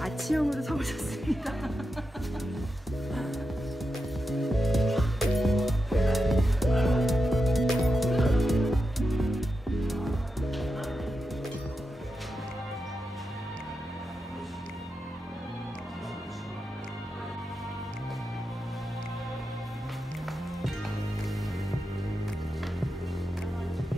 아치형으로 서보셨습니다.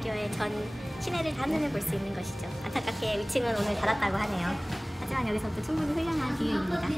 도쿄의 전 시내를 한눈에 볼 수 있는 것이죠. 안타깝게 위층은 오늘 닫았다고 하네요. 하지만 여기서도 충분히 훌륭한 뷰입니다.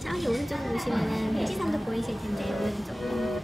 저기 오른쪽으로 보시면은 후지산도 보이실 텐데 오늘은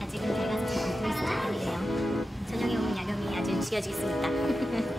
아직은 밝아서 잘 안 보일 수도 있겠네요. 저녁에 오는 야경이 아주 죽여주겠습니다.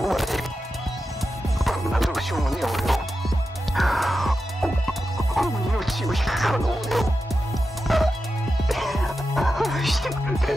こんなどうしようもねえ俺を。命を引くかの俺を。愛してくれ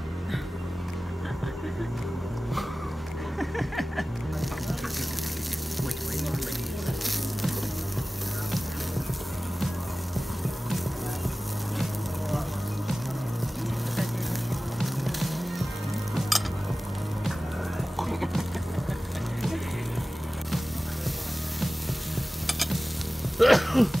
Ugh!